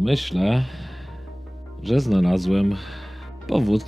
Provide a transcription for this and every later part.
to myślę, że znalazłem powód,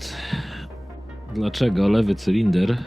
dlaczego lewy cylinder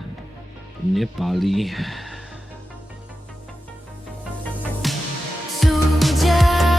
nie pali. Cudzia,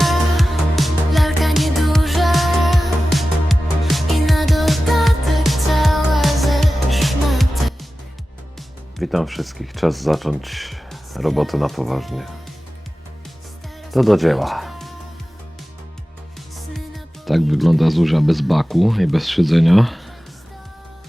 lalka nieduża i na dodatek cała ze szmaty. Witam wszystkich. Czas zacząć robotę na poważnie. To do dzieła. Tak wygląda Zuzia bez baku i bez siedzenia.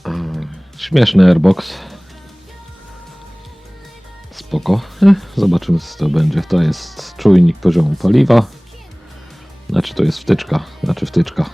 E, Śmieszny airbox. Spoko. Eh, Zobaczymy co to będzie. To jest czujnik poziomu paliwa. Znaczy to jest wtyczka. Znaczy wtyczka.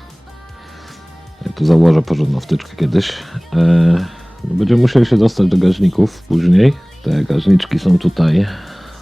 Ja tu założę porządną wtyczkę kiedyś. E, no Będziemy musieli się dostać do gaźników później. Te gaźniczki są tutaj.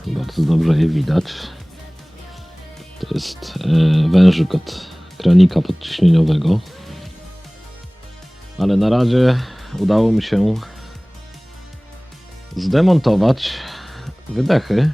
Bardzo dobrze je widać. To jest e, wężyk od kranika podciśnieniowego. Ale na razie udało mi się zdemontować wydechy.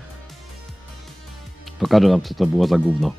Pokażę wam co to było za gówno.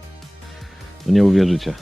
No nie uwierzycie.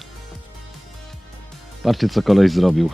Patrzcie co koleś zrobił.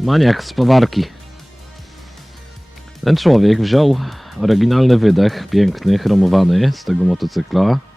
Maniak z powarki. Ten człowiek wziął oryginalny wydech, piękny, chromowany z tego motocykla.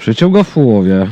Przyciął go w połowie.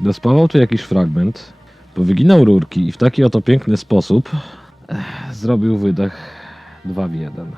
Dospawał tu jakiś fragment. Powyginał rurki i w taki oto piękny sposób eh, zrobił wydech 2 w 1.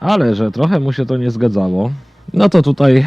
Ale że trochę mu się to nie zgadzało, no to tutaj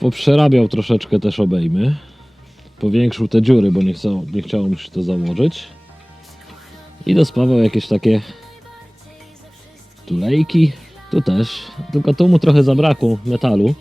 poprzerabiał troszeczkę też obejmy. Powiększył te dziury, bo nie, chciało, nie chciało mu się to założyć. I dospawał jakieś takie tulejki. Tu też. Tylko tu mu trochę zabrakło metalu.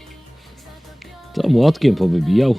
To młotkiem powybijał.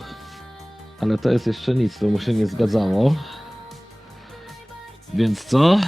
Ale to jest jeszcze nic, to mu się nie zgadzało. Więc co?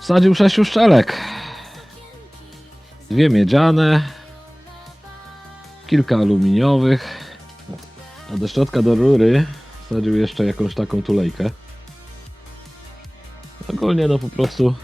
Wsadził sześciu szczelek. Dwie miedziane. Kilka aluminiowych. A do środka do rury wsadził jeszcze jakąś taką tulejkę. Ogólnie no po prostu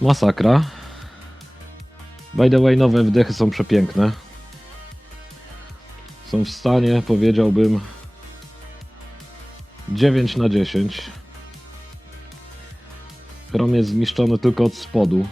masakra. By the way, nowe wdechy są przepiękne. Są w stanie, powiedziałbym, 9 na 10. Chrom jest zniszczony tylko od spodu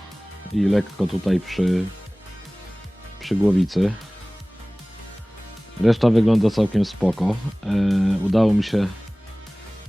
i lekko tutaj przy, przy głowicy. Reszta wygląda całkiem spoko. E, udało mi się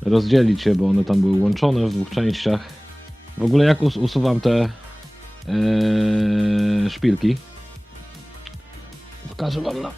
rozdzielić je, bo one tam były łączone w dwóch częściach. W ogóle jak us usuwam te e, szpilki? Pokażę wam na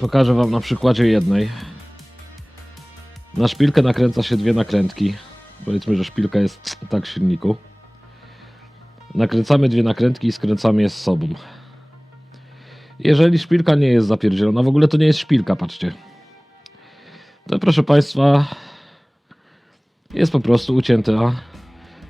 Pokażę wam na przykładzie jednej. Na szpilkę nakręca się dwie nakrętki. Powiedzmy, że szpilka jest tak w silniku. Nakręcamy dwie nakrętki i skręcamy je z sobą. Jeżeli szpilka nie jest zapierdzielona, w ogóle to nie jest szpilka, patrzcie. To proszę Państwa, jest po prostu ucięta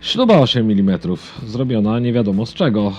śruba 8 mm, zrobiona nie wiadomo z czego.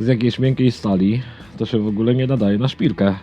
Z jakiejś miękkiej stali, to się w ogóle nie nadaje na szpilkę.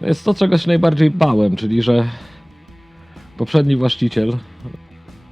Jest to, czego się najbardziej bałem, czyli że poprzedni właściciel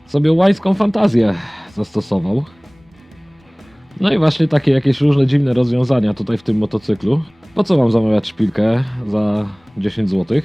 sobie łańską fantazję zastosował. No i właśnie takie jakieś różne dziwne rozwiązania tutaj w tym motocyklu. Po co mam zamawiać szpilkę za 10 zł?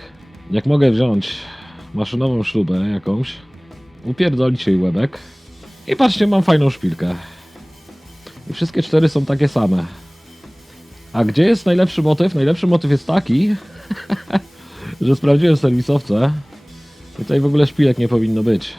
Jak mogę wziąć maszynową śrubę jakąś, upierdolić jej łebek i patrzcie, mam fajną szpilkę. I wszystkie cztery są takie same. A gdzie jest najlepszy motyw? Najlepszy motyw jest taki, że sprawdziłem serwisowce. Tutaj w ogóle szpilek nie powinno być.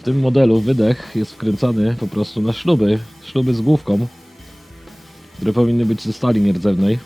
W tym modelu wydech jest wkręcany po prostu na śruby. Śruby z główką, które powinny być ze stali nierdzewnej.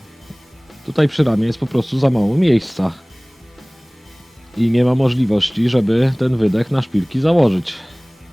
Tutaj przy ramię jest po prostu za mało miejsca. I nie ma możliwości, żeby ten wydech na szpilki założyć.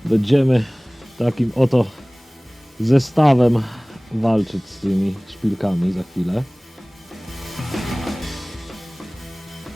Będziemy takim oto zestawem walczyć z tymi szpilkami za chwilę.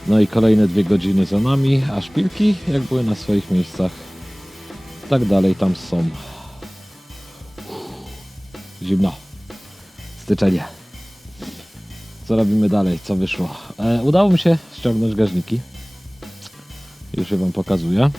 No i kolejne dwie godziny za nami, a szpilki jak były na swoich miejscach, tak dalej tam są. Zimno. Styczenie. Co robimy dalej? Co wyszło? E, udało mi się ściągnąć gaźniki. Już je Wam pokazuję.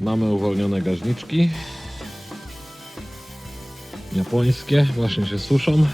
Mamy uwolnione gaźniczki. Japońskie, właśnie się suszą.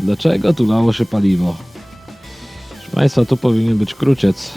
Dlaczego tu lało się paliwo? Proszę Państwa, tu powinien być kruciec,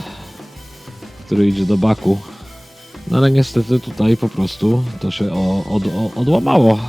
który idzie do baku. No ale niestety tutaj po prostu to się o, od, o, odłamało.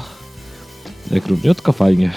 Jak równiutko fajnie.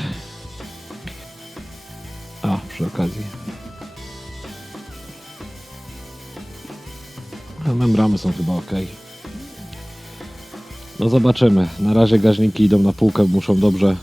A, przy okazji. Membramy są chyba ok. No zobaczymy. Na razie gaźniki idą na półkę, muszą dobrze,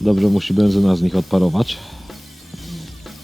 dobrze musi benzyna z nich odparować,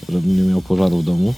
żebym nie miał pożaru w domu.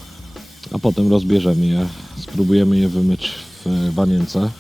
A potem rozbierzemy je, spróbujemy je wymyć w wanience.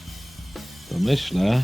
To myślę,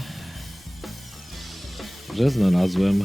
że znalazłem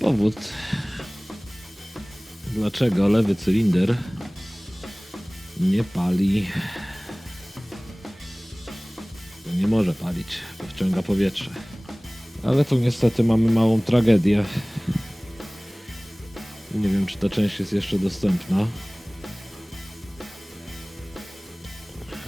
powód, dlaczego lewy cylinder nie pali. Nie może palić, bo wciąga powietrze. Ale tu niestety mamy małą tragedię. Nie wiem, czy ta część jest jeszcze dostępna.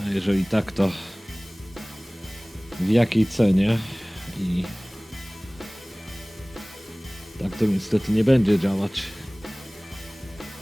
A jeżeli tak, to w jakiej cenie i tak to niestety nie będzie działać.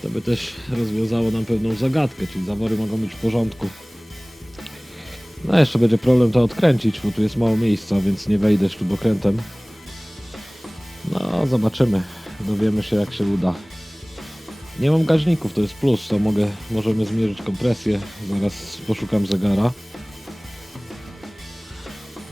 To by też rozwiązało nam pewną zagadkę, czyli zawory mogą być w porządku. No jeszcze będzie problem to odkręcić, bo tu jest mało miejsca, więc nie wejdę śrubokrętem. No, zobaczymy. Dowiemy się jak się uda. Nie mam gaźników, to jest plus, to mogę, możemy zmierzyć kompresję. Zaraz poszukam zegara.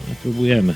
No, próbujemy.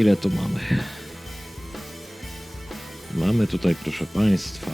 Ile tu mamy? Mamy tutaj, proszę Państwa,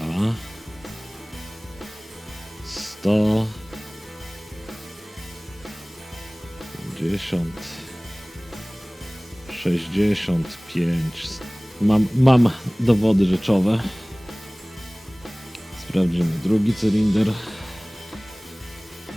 100 50 65 mam, mam dowody rzeczowe. Sprawdzimy drugi cylinder.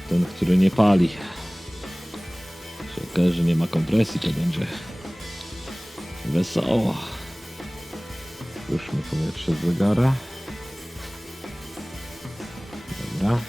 Ten, który nie pali. Się okaże, że nie ma kompresji to będzie wesoło Puszczmy powietrze z zegara dobra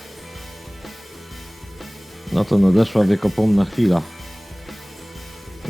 no to nadeszła wiekopomna chwila.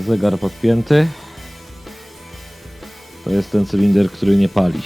Zegar podpięty. To jest ten cylinder, który nie pali.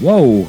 Wow!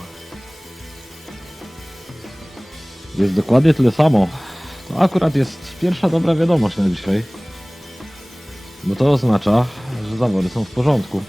Jest dokładnie tyle samo. To akurat jest pierwsza dobra wiadomość na dzisiaj. Bo to oznacza, że zawory są w porządku.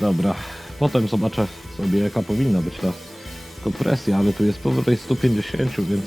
Dobra, potem zobaczę sobie jaka powinna być ta kompresja, ale tu jest powyżej 150, więc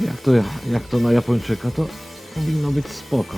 jak to, jak to na Japończyka, to powinno być spoko.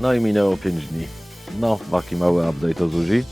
No i minęło 5 dni. No, taki mały update o Zuzi.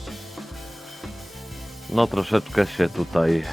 No troszeczkę się tutaj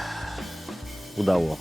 udało.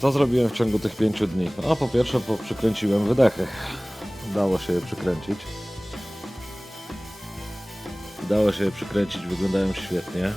Co zrobiłem w ciągu tych pięciu dni? No, po pierwsze po, przykręciłem wydechy. Udało się je przykręcić. Udało się je przykręcić, wyglądają świetnie.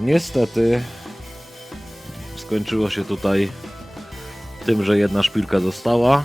Niestety skończyło się tutaj tym, że jedna szpilka została,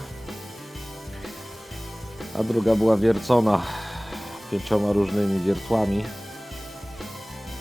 a druga była wiercona pięcioma różnymi wiertłami.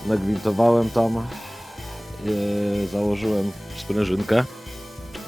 Nagwintowałem tam e, założyłem sprężynkę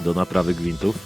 do naprawy gwintów.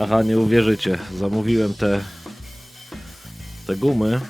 Aha, nie uwierzycie, zamówiłem te, te gumy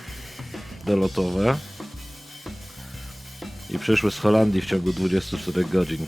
delotowe i przyszły z Holandii w ciągu 24 godzin.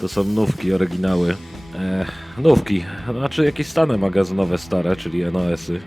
To są nówki, oryginały. E, nówki, znaczy jakieś stany magazynowe stare, czyli NOS-y.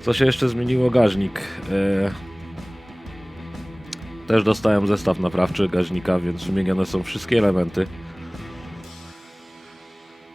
Co się jeszcze zmieniło? Gaźnik. E, też dostałem zestaw naprawczy gaźnika, więc wymienione są wszystkie elementy.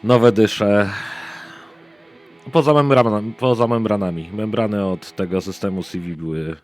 Nowe dysze. Poza membranami, poza membranami. Membrany od tego systemu CV były,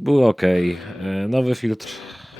były ok. Nowy filtr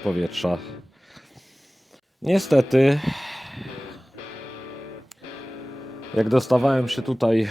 powietrza. Niestety, jak dostawałem się tutaj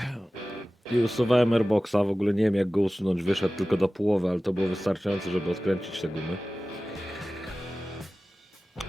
i usuwałem airboxa, w ogóle nie wiem jak go usunąć, wyszedł tylko do połowy, ale to było wystarczające, żeby odkręcić te gumy.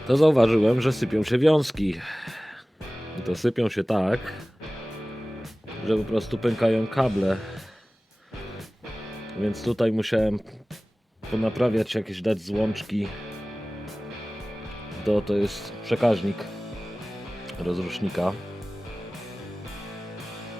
to zauważyłem, że sypią się wiązki. I to sypią się tak, że po prostu pękają kable. Więc tutaj musiałem ponaprawiać jakieś, dać złączki. To, to jest przekaźnik rozrusznika.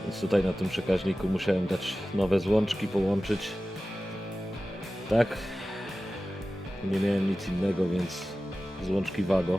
Więc tutaj na tym przekaźniku musiałem dać nowe złączki, połączyć. Tak. Nie miałem nic innego, więc złączki Wago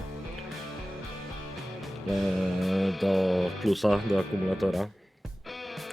eee, do plusa, do akumulatora,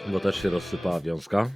bo też się rozsypała wiązka.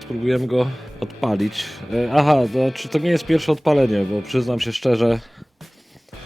Spróbujemy go odpalić. E, aha, to, czy to nie jest pierwsze odpalenie, bo przyznam się szczerze,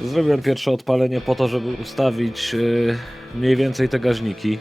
zrobiłem pierwsze odpalenie po to, żeby ustawić e, mniej więcej te gaźniki.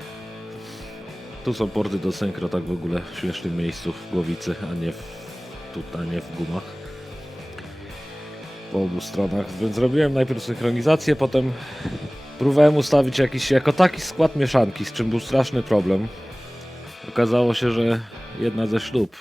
Tu są porty do synchro, tak w ogóle w śmiesznym miejscu w głowicy, a nie w, tutaj, nie w gumach. Po obu stronach, więc zrobiłem najpierw synchronizację, potem próbowałem ustawić jakiś jako taki skład mieszanki, z czym był straszny problem. Okazało się, że jedna ze ślub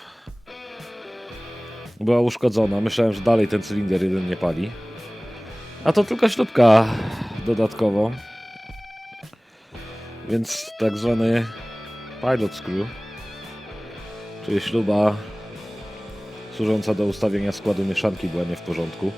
była uszkodzona. Myślałem, że dalej ten cylinder jeden nie pali. A to tylko ślubka dodatkowo. Więc tak zwany pilot screw, czyli śluba służąca do ustawienia składu mieszanki była nie w porządku.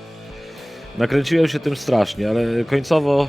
Nakręciłem się tym strasznie, ale końcowo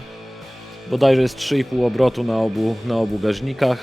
bodajże jest 3,5 obrotu na obu, na obu gaźnikach.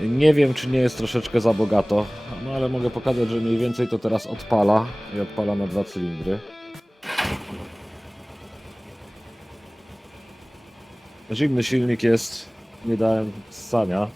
Nie wiem, czy nie jest troszeczkę za bogato, no ale mogę pokazać, że mniej więcej to teraz odpala i odpala na dwa cylindry. Zimny silnik jest, nie dałem ssania.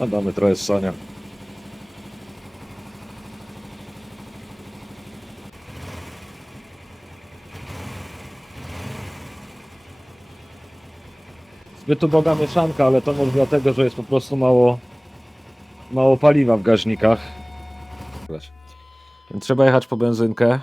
A damy trochę ssania. Zbyt uboga mieszanka, ale to może dlatego, że jest po prostu mało, mało paliwa w gaźnikach. Trzeba jechać po benzynkę.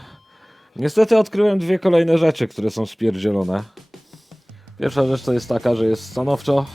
Niestety odkryłem dwie kolejne rzeczy, które są spierdzielone. Pierwsza rzecz to jest taka, że jest stanowczo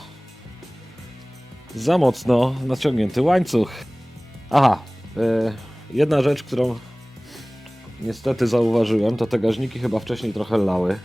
za mocno naciągnięty łańcuch. Aha, e, jedna rzecz, którą niestety zauważyłem, to te gaźniki chyba wcześniej trochę lały.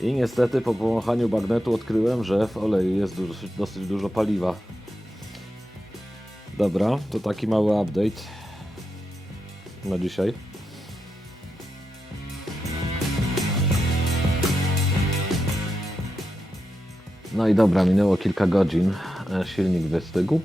I niestety po powąchaniu bagnetu odkryłem, że w oleju jest dosyć dużo paliwa. Dobra, to taki mały update na dzisiaj. No i dobra, minęło kilka godzin. e, Silnik wystygł.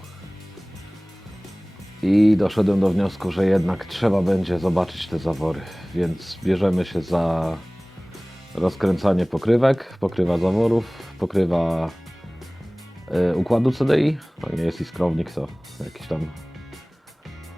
I doszedłem do wniosku, że jednak trzeba będzie zobaczyć te zawory. Więc bierzemy się za rozkręcanie pokrywek, pokrywa zaworów, pokrywa układu CDI. To nie jest iskrownik, to jakiś tam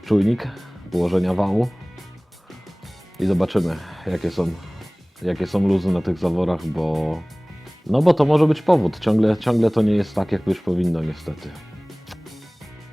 czujnik ułożenia wału. I zobaczymy, jakie są, jakie są luzy na tych zaworach, bo no bo to może być powód. Ciągle, ciągle to nie jest tak, jak już powinno niestety.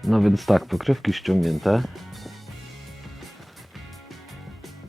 No więc tak, pokrywki ściągnięte.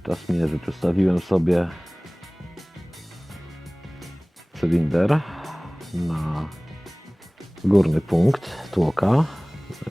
Czas mierzyć. Ustawiłem sobie cylinder na górny punkt tłoka.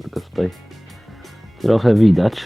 Tylko tutaj trochę widać.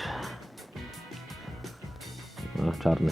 No, czarny.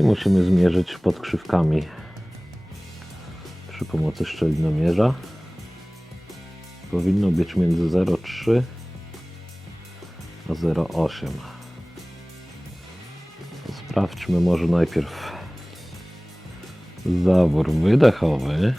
I musimy zmierzyć podkrzywkami przy pomocy szczelinomierza. Powinno być między 0,3 a 0,8. Sprawdźmy może najpierw zawór wydechowy.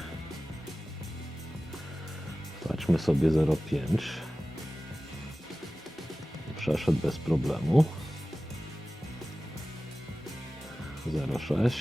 Staćmy sobie 0,5. Przeszedł bez problemu. 0,6.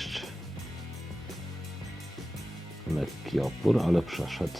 Lekki opór, ale przeszedł.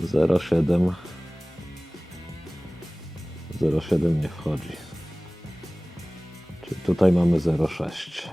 0,7 0,7 nie wchodzi. Czyli tutaj mamy 0,6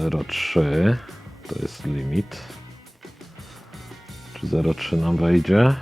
0,3 to jest limit. Czy 0,3 nam wejdzie?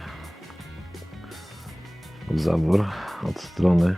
Zawór od strony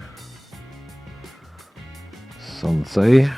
niechcącej.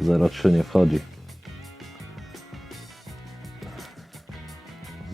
0,3 nie wchodzi.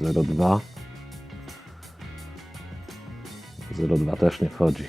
0,2. 0,2 też nie wchodzi.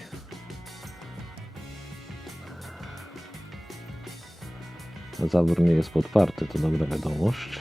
Zawór nie jest podparty, to dobra wiadomość.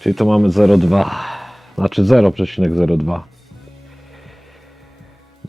Czyli tu mamy 0,2. Znaczy 0,02.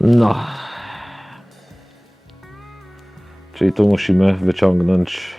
No. Czyli tu musimy wyciągnąć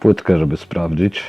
płytkę, żeby sprawdzić.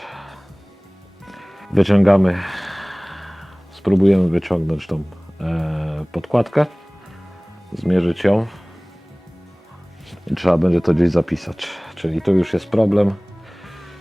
Wyciągamy, spróbujemy wyciągnąć tą e, podkładkę, zmierzyć ją i trzeba będzie to gdzieś zapisać. Czyli tu już jest problem.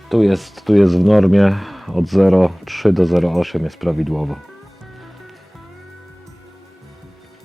Tu jest, tu jest w normie od 0,3 do 0,8 jest prawidłowo.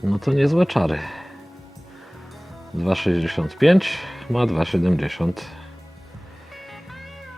No to niezłe czary. 2,65 ma 2,70.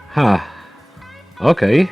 Ha. Okej.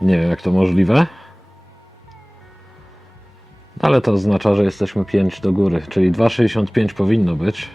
Nie wiem jak to możliwe. Ale to oznacza, że jesteśmy 5 do góry, czyli 2,65 powinno być.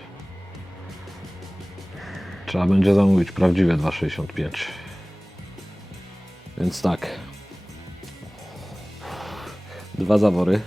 Trzeba będzie zamówić prawdziwe 2,65. Więc tak. Dwa zawory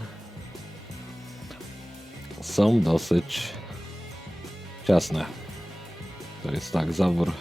są dosyć ciasne. To jest tak, zawór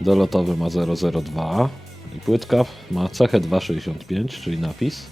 dolotowy ma 0,02 i płytka ma cechę 2,65, czyli napis.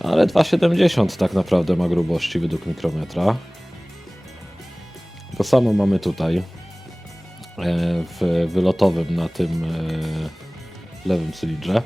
Ale 2,70 tak naprawdę ma grubości według mikrometra. To samo mamy tutaj e, w wylotowym na tym e, lewym cylindrze.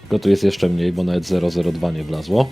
Tylko tu jest jeszcze mniej, bo nawet 0,02 nie wlazło.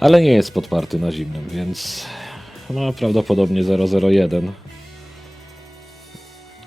Ale nie jest podparty na zimnym, więc ma prawdopodobnie 0,01.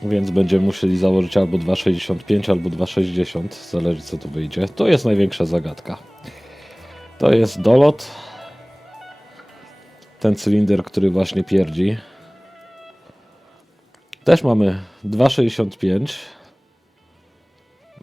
Więc będziemy musieli założyć albo 2,65, albo 2,60, zależy co tu wyjdzie. To jest największa zagadka. To jest dolot. Ten cylinder, który właśnie pierdzi. Też mamy 2,65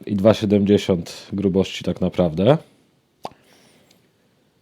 i 2,70 grubości tak naprawdę.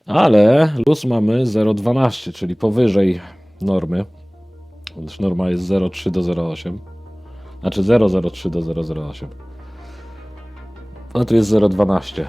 Ale luz mamy 0,12, czyli powyżej normy. Norma jest 0,3 do 0,8. Znaczy 0,03 do 0,08. A tu jest 0,12.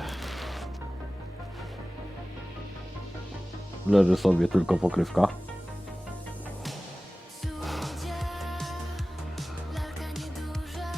Leży sobie tylko pokrywka.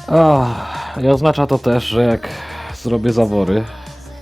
Ach, I oznacza to też, że jak zrobię zawory,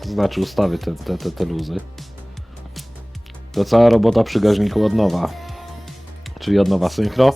to znaczy ustawię te, te, te, te luzy, to cała robota przy gaźniku od nowa. Czyli od nowa synchro,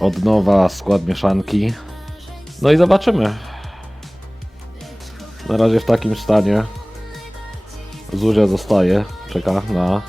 od nowa skład mieszanki. No i zobaczymy. Na razie w takim stanie Zuzia zostaje, czeka na,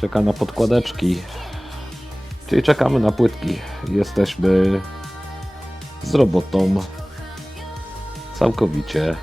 czeka na podkładeczki. Czyli czekamy na płytki. Jesteśmy z robotą całkowicie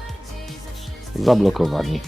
zablokowani.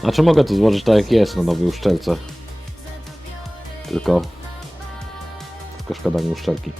Znaczy mogę to złożyć tak jak jest na nowej uszczelce. Tylko tylko szkoda mi uszczelki.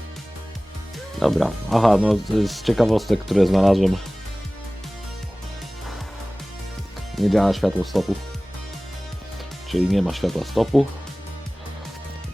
Dobra, aha, no z ciekawostek, które znalazłem nie działa światło stopu czyli nie ma światła stopu.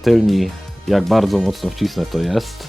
Tylni jak bardzo mocno wcisnę to jest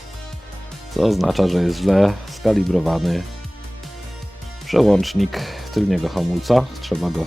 co oznacza, że jest źle skalibrowany przełącznik tylniego hamulca. Trzeba go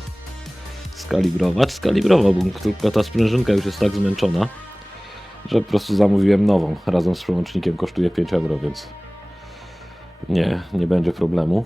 skalibrować. Skalibrowałbym, tylko ta sprężynka już jest tak zmęczona że po prostu zamówiłem nową. Razem z przełącznikiem kosztuje 5 euro, więc nie, nie będzie problemu.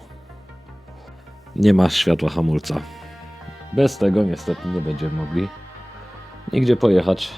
Nie ma światła hamulca. Bez tego niestety nie będziemy mogli nigdzie pojechać.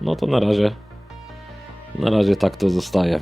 No to na razie na razie tak to zostaje.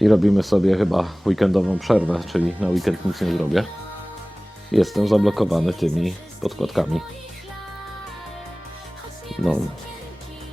I robimy sobie chyba weekendową przerwę, czyli na weekend nic nie zrobię. Jestem zablokowany tymi podkładkami. No,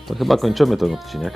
to chyba kończymy ten odcinek.